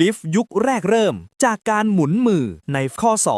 ลิฟต์ยุคแรกเริ่ม จากการหมุนมือในข้อศ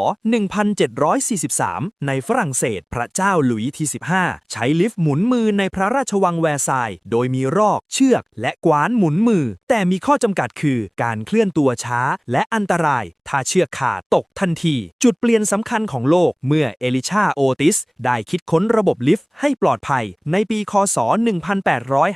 1743 ในฝรั่งเศส พระเจ้าหลุยส์ที่ 15 ใช้ลิฟต์หมุนมือในพระราชวังแวร์ซายโดยมีรอก เชือก และกวานหมุนมือ แต่มีข้อจำกัดคือการเคลื่อนตัวช้าและอันตราย ถ้าเชือกขาดตกทันที จุดเปลี่ยนสำคัญของโลกเมื่อเอลิชาโอติส ได้คิดค้นระบบลิฟต์ให้ปลอดภัย ในปีคศ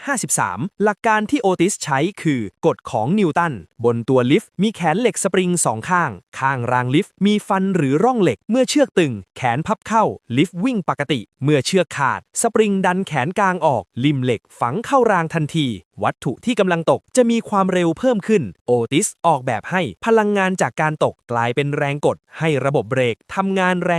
1853 หลักการที่โอติสใช้คือกฎของนิวตัน บนตัวลิฟต์มีแขนเหล็กสปริงสองข้าง ข้างรางลิฟต์มีฟันหรือร่องเหล็ก เมื่อเชือกตึง แขนพับเข้า ลิฟต์วิ่งปกติ เมื่อเชือกขาด สปริงดันแขนกลางออกริมเหล็กฝังเข้ารางทันที วัตถุที่กำลังตกจะมีความเร็วเพิ่มขึ้น โอติสออกแบบให้พลังงานจากการตตกกลายเป็นแรงกด ให้ระบบเบรกทำงานแร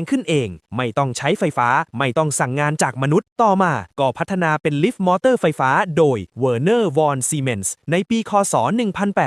งขึ้นเอง ไม่ต้องใช้ไฟฟ้า ไม่ต้องสั่งงานจากมนุษย์ ต่อมาก็พัฒนาเป็นลิฟต์มอเตอร์ไฟฟ้า โดยเวอร์เนอร์วอนซีเมนส์ในปีคศ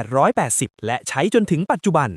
1880 และใช้จนถึงปัจจุบัน